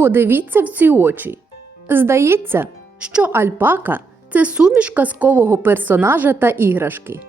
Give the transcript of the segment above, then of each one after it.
Подивіться в ці очі. Здається, що альпака це суміш казкового персонажа та іграшки.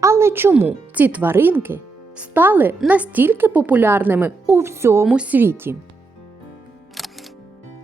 Але чому ці тваринки стали настільки популярними у всьому світі?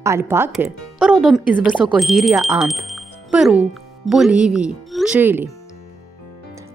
Альпаки родом із високогір'я Анд, Перу, Болівії, Чилі.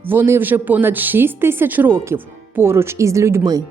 Вони вже понад 6 тисяч років поруч із людьми.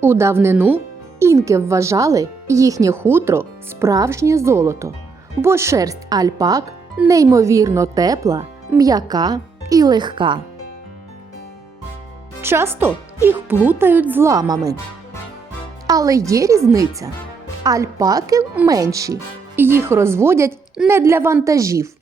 У давнину інки вважали їхнє хутро справжнє золото, бо шерсть альпак неймовірно тепла, м'яка і легка. Часто їх плутають з ламами. Але є різниця. Альпаки менші, їх розводять не для вантажів,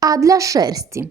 а для шерсті.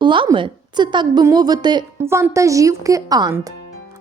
Лами це, так би мовити, вантажівки анд,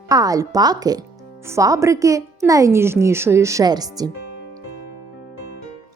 а альпаки фабрики найніжнішої шерсті.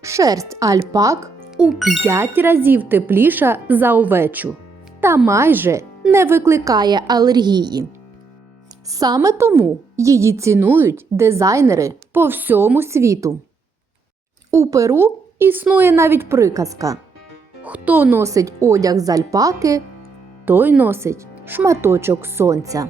Шерсть альпак у 5 разів тепліша за овечу та майже не викликає алергії. Саме тому її цінують дизайнери по всьому світу. У Перу існує навіть приказка: хто носить одяг з альпаки, той носить шматочок сонця.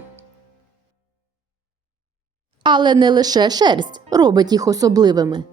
Але не лише шерсть робить їх особливими.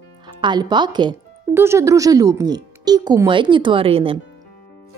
Альпаки дуже дружелюбні і кумедні тварини.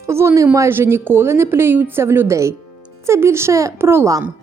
Вони майже ніколи не плюються в людей. Це більше про лам.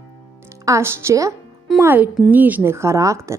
А ще мають ніжний характер.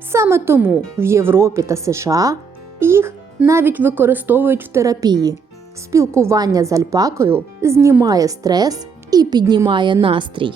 Саме тому в Європі та США їх навіть використовують в терапії. Спілкування з альпакою знімає стрес і піднімає настрій.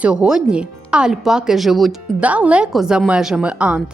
Сьогодні альпаки живуть далеко за межами Анд.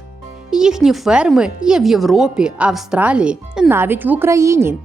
Їхні ферми є в Європі, Австралії, навіть в Україні.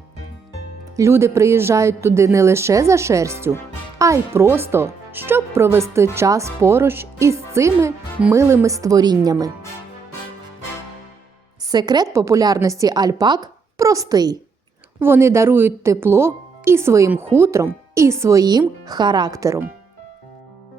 Люди приїжджають туди не лише за шерстю, а й просто щоб провести час поруч із цими милими створіннями. Секрет популярності альпак простий. Вони дарують тепло і своїм хутром, і своїм характером.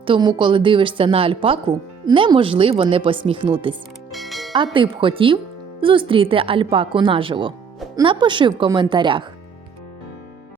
Тому, коли дивишся на альпаку, неможливо не посміхнутись. А ти б хотів зустріти альпаку наживо? Напиши в коментарях.